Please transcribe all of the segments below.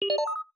For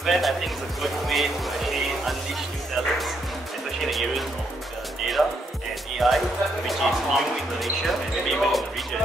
event, I think it's a good way to actually unleash new talents, especially in the areas of uh, data and AI, which is new in Malaysia and maybe even in the region.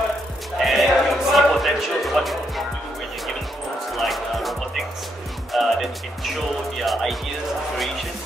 And you see potential to what you can do when you're given tools like uh, robotics uh, that can show their ideas and creations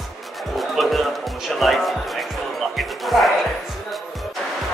to further commercialize into actual marketable projects.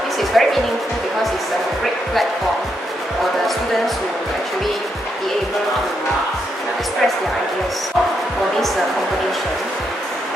This is very meaningful because it's a great this uh, competition.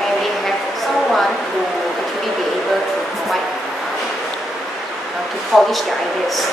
And they have someone who actually be able to provide, uh, to polish their ideas,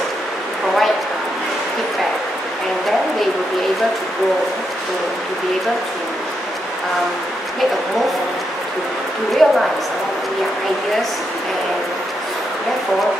provide uh, feedback, and then they will be able to grow, to, to be able to um, make a move to, to realize all their ideas and therefore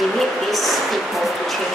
we need these people to change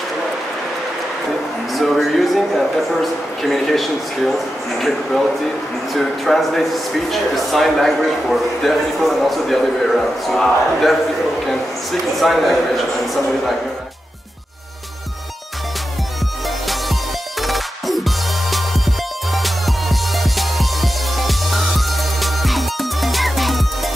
using Pepper's communication skills and capability to translate speech to sign language for deaf people and also the other way around. So deaf people can speak in sign language and somebody like me